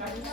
여러분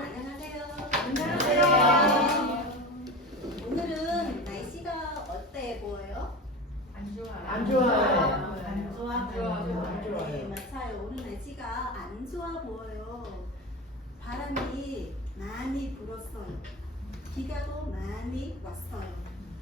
안녕하세요. 안녕하세요. 오늘은 날씨가 어때 보여요? 안 좋아요. 안 좋아요. 안 좋아. 안 좋아. 안 좋아요. 네, 맞아요. 오늘 날씨가 안 좋아 보여요. 바람이 많이 불었어요. 비가도 많이 왔어요.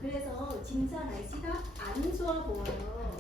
그래서 진짜 날씨가 안 좋아 보여요.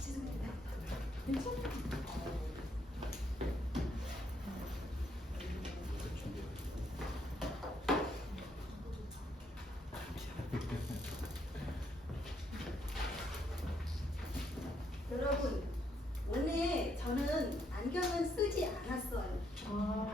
죄송합니다. 괜찮아요. 여러분, 오늘 저는 안경은 쓰지 않았어요.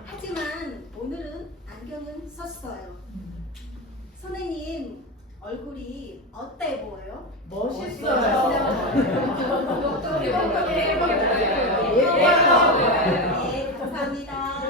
하지만 오늘은 안경은 썼어요. 선생님 얼굴이 어때 보여요? 멋있어요. 네, 감사합니다.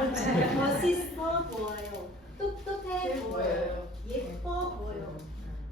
멋있어 보여요. 똑똑해 보여요. 예뻐 보여요.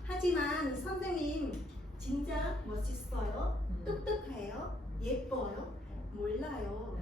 하지만 선생님 진짜 멋있어요. 똑똑해요. 예뻐요. 몰라요.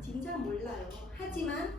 진짜 몰라요. 하지만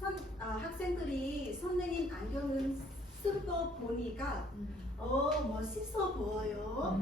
선, 아, 학생들이 선생님 안경을 쓴 거 보니까 어 멋있어 보여요.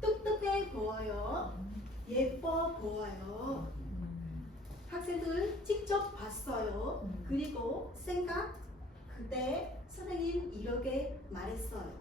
똑똑해 보여요. 예뻐 보여요. 학생들 직접 봤어요. 그리고 생각 그때 선생님 이렇게 말했어요.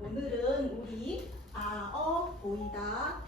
오늘은 우리 아어 보이다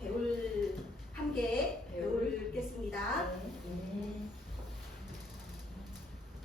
배울 함께 배우겠습니다.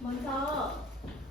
먼저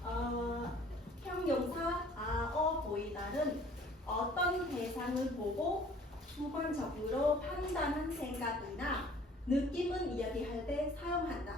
어, 형용사 아어 보이다는 어떤 대상을 보고 주관적으로 판단한 생각이나 느낌을 이야기할 때 사용한다.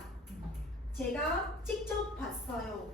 제가 직접 봤어요.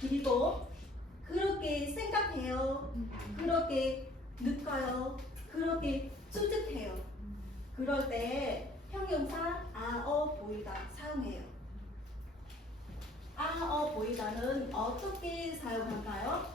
그리고 그렇게 생각해요. 그렇게 느껴요. 그렇게 추측해요. 그럴 때 형용사 아어 보이다 사용해요. 아어 보이다는 어떻게 사용할까요?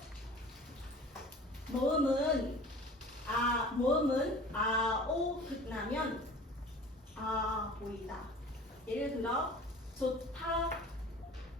모음은 아 모음은 아오 끝나면 아 보이다. 예를 들어 좋다,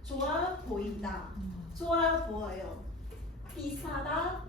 좋아 보인다, 좋아 보여요. 비싸다,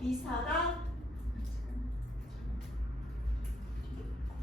비싸다,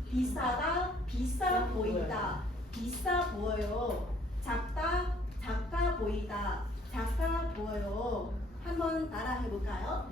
비싸다, 비싸 보인다, 비싸 보여요. 보이다, 작아 보여요. 한번 따라 해볼까요?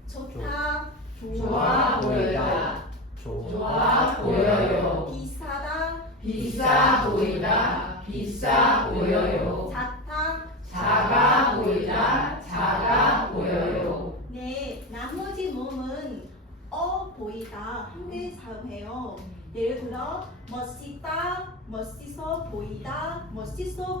좋다, 좋아 보여요. 좋아 보여요. 비싸다, 비싸 보이다. 비싸 보여요. 작다. 작아 보이다. 작아 보여요. 네, 나머지 몸은 어 보이다 함께 사용해요. 예를 들어 멋있다, 멋있어 보이다, 멋있어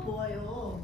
보여요.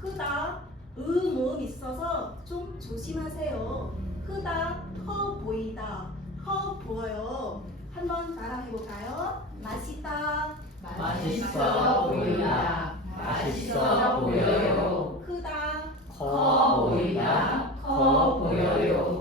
크다, 음음 있어서 좀 조심하세요. 크다, 커 보이다, 커 보여요. 한번 따라 해볼까요? 맛있다, 맛있어 보이다. 맛있어 보여요. 크다. 커 보이다. 커 보여요.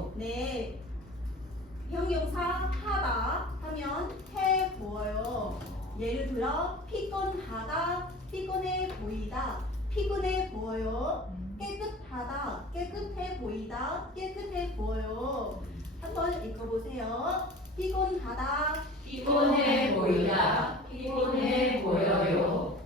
네. 형용사 하다 하면 해 보여요. 예를 들어 피곤하다, 피곤해 보이다, 피곤해 보여요. 깨끗하다, 깨끗해 보이다, 깨끗해 보여요. 한번 읽어보세요. 피곤하다, 피곤해 보이다. 피곤해 보여요.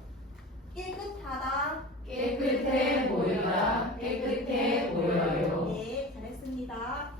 깨끗하다. 깨끗해 보이다. 깨끗해 보여요. 네, 잘했습니다.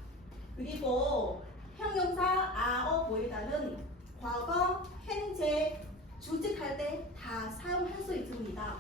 그리고 형용사 아어 보이다는 과거, 현재, 주직할 때 다 사용할 수 있습니다.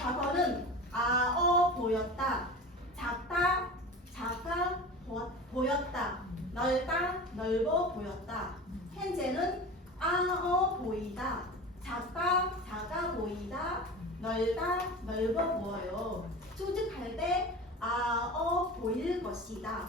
과거는 아어 보였다, 작다, 작아 보- 보였다, 넓다, 넓어 보였다. 현재는 아어 보이다, 작다, 작아 보이다, 넓다, 넓어 보여요. 추측할 때 아어 보일 것이다.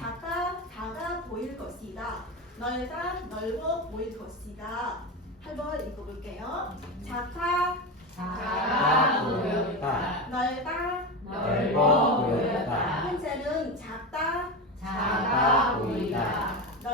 작아, 작아 보일 것이다. 넓다, 넓어 보일 것이다. 한번 읽어볼게요. 작아, 작아 보였다. 넓다, 넓어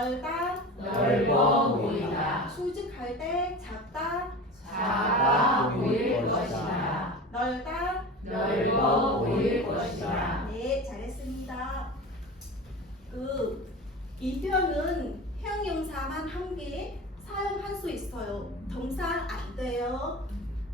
넓다? 넓어 보이다. 수직할 때 작다? 작아 보일 것이다. 넓다? 넓어 보일 것이다. 네 잘했습니다. 그이 표현은 형용사만 한 개 사용할 수 있어요. 동사 안 돼요.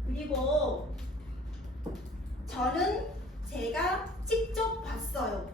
그리고 저는 제가 직접 봤어요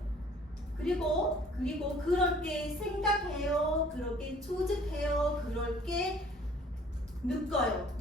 그리고 그리고 그렇게 생각해요 그렇게 추측해요 그렇게 느껴요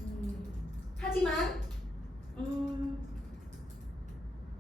하지만 음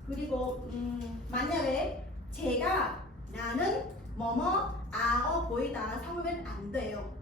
그리고 음 만약에 제가 나는 뭐뭐 아어 보이다 사용하면 안 돼요.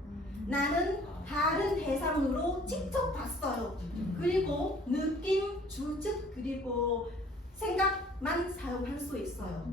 나는 다른 대상으로 직접 봤어요. 그리고 느낌, 추측 그리고 생각만 사용할 수 있어요.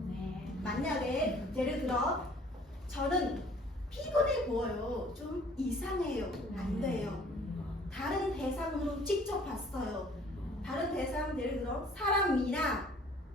만약에 예를 들어 저는 피곤해 보여요. 좀 이상해요. 안 돼요. 다른 대상으로 직접 봤어요. 다른 대상 예를 들어 사람이나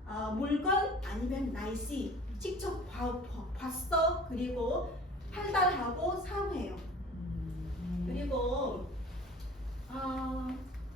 어, 물건 아니면 날씨 직접 봐, 봐- 봤어 그리고 판단하고 사용해요. 그리고 어,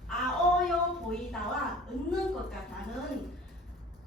아어여 보이다와 읽는 것 같다는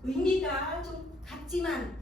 의미가 좀 같지만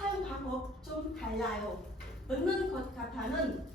사용 방법 좀 달라요. 읽는 것 같다는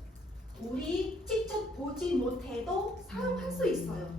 우리 직접 보지 못해도 사용할 수 있어요.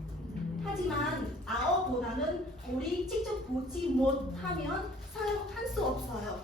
하지만 아어보다는 우리 직접 보지 못하면 사용할 수 없어요.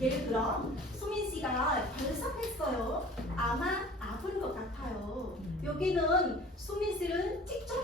예를 들어 수민 씨가 결석했어요. 아마 아픈 것 같아요. 여기는 수민 씨를 직접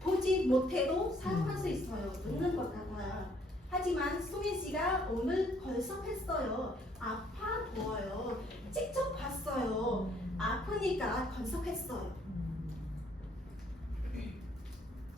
보지 못해도 사용할 수 있어요. 읽는 것 같아요. 하지만 수민 씨가 오늘 결석했어요. 아파 보여요. 직접 봤어요. 아프니까 건석했어요.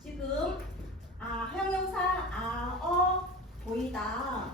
지금 아 형용사 아어 보이다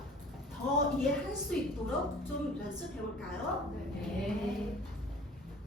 더 이해할 수 있도록 좀 연습해 볼까요? 네.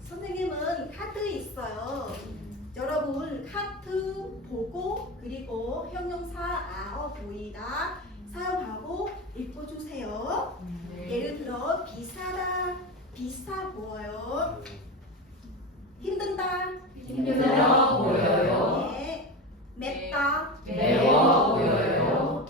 선생님은 카드 있어요. 여러분 카드 보고 그리고 형용사 아어 보이다 사용하고 읽어주세요. 예를 들어 비싸다 비싸 보여요. 힘든다 힘들어 보여요. 네. 맵다 매워 보여요.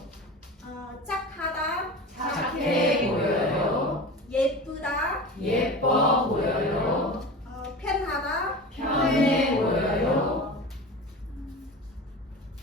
어, 짝하다 착해 보여요. 예쁘다 예뻐 보여요. 어, 편하다 편해 보여요.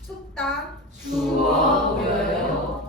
춥다 추워 보여요.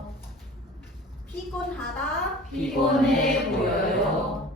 피곤하다 피곤해 보여요.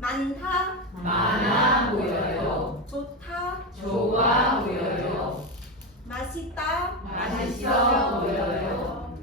많다 많아 보여요. 좋다 좋아 보여요. 맛있다 맛있어 보여요.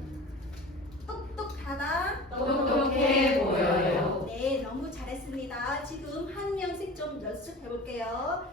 똑똑하다 똑똑해 보여요. 네 너무 잘했습니다 지금 한 명씩 좀 연습해 볼게요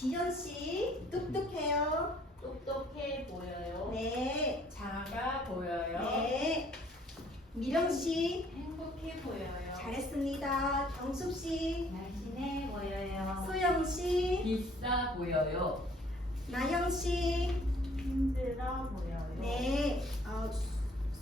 지현 씨 똑똑해요 똑똑해 보여요. 네 작아 보여요. 네. 미령 씨 행복해 보여요. 잘했습니다. 경숙 씨, 날씬해 보여요. 소영 씨, 비싸 보여요. 나영 씨, 힘들어 보여요. 네, 어,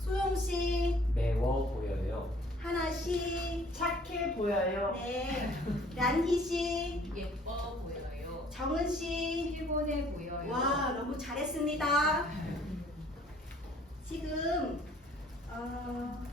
소영 씨, 매워 보여요. 하나 씨, 착해 보여요. 네, 란희 씨, 예뻐 보여요. 정은 씨. 피곤해 보여요. 와, 너무 잘했습니다. 지금 어,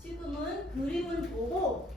지금은 그림을 보고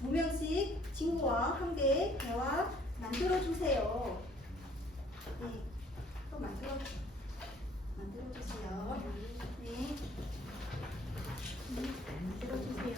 두 명씩 친구와 함께 대화 만들어 주세요. 네, 또 만들어 만들어 주세요. 네, 음, 만들어 주세요.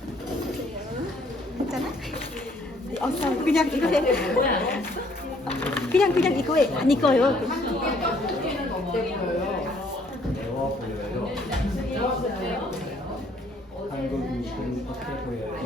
만들어 주세요. 괜찮아? 어, 저 그냥 이거 해. 그냥 그냥 이거 해.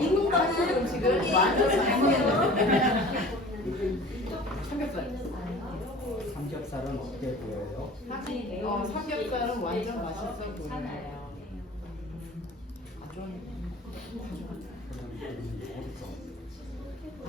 거는 지금 삼겹살은 어때 보여요? 어, 삼겹살은 완전 맛있어 보여요. 아주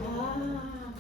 아,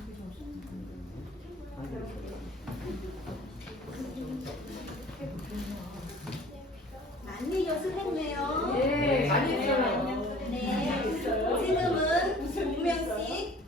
많이 연습했네요. 네, 많이 했어요. 네. 지금은 두 명씩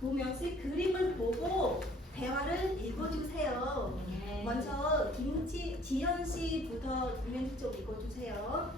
두 명씩 그림을 보고 대화를 읽어주세요. 먼저 김지 지연 씨부터 김현 쪽 읽어주세요.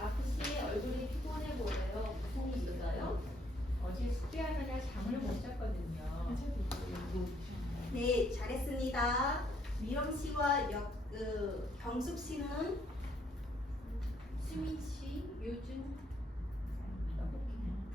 아프씨 얼굴이 피곤해 보여요. 무슨 일 있어요? 어제 숙제하느라 잠을 못 잤거든요. 네, 잘했습니다. 미영 씨와 역, 그, 경숙 씨는 수민 씨 요즘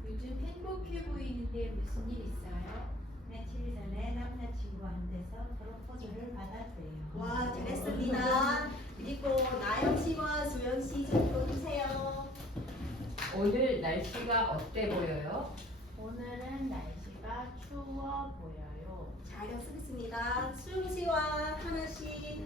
요즘 행복해 보이는데 무슨 일 있어요? 며칠 전에 남자친구한테서 프로포즈를 받았대요. 와 잘했습니다. 그리고 나영 씨와 수연 씨좀 읽어주세요. 오늘 날씨가 어때 보여요? 오늘은 날씨가 추워 보여요. 잘했습니다. 수영 씨와 하나 씨.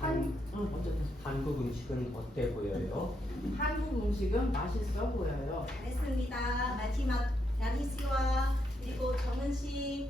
한, 어, 먼저. 한국 음식은 어때 보여요? 한국 음식은 맛있어 보여요. 잘했습니다. 마지막 야니 씨와 그리고 정은 씨.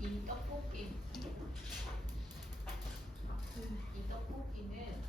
이 떡볶이 이 떡볶이는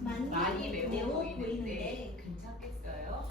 많이, 매워, 보이는데 보이는데 괜찮겠어요?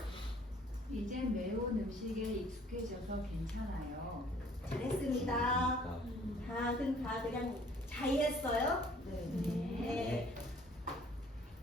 이제 매운 음식에 익숙해져서 괜찮아요. 잘했습니다. 다들 다 그냥 잘했어요. 네.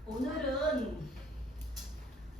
오늘은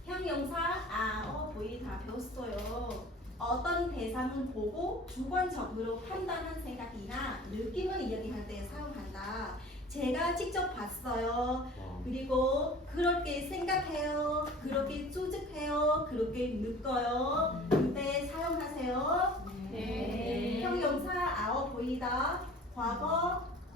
형용사 아 어 보이 다 배웠어요. 어떤 대상은 보고 주관적으로 판단한 생각이나 느낌을 이야기할 때 사용한다. 제가 직접 봤어요. 어, 그리고 그렇게 생각해요. 그렇게 추측해요. 그렇게 느껴요. 그때 사용하세요. 네. 형용사 아어 보이다. 과거,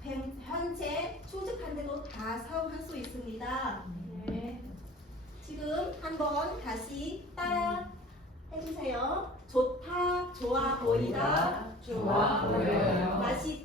현- 현재, 때도 다 사용할 수 있습니다. 네. 지금 한번 다시 따라 해주세요. 좋다, 좋아 보이다. 좋아 보여요. 맛있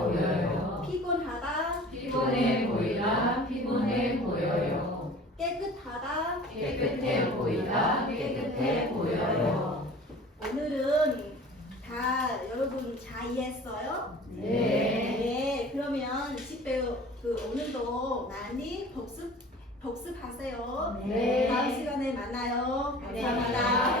다 여러분 잘 이해했어요? 네. 네, 그러면 20배우 그 오늘도 많이 복습 복습하세요. 네. 다음 시간에 만나요. 네. 감사합니다.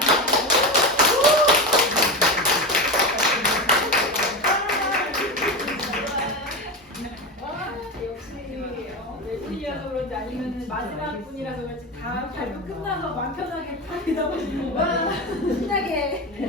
분이라서 그런지 아니면 마지막 분이라서 그런지 다 발표 끝나서 마음 편하게 톡이다 보시는구나. 아, 신나게. 네.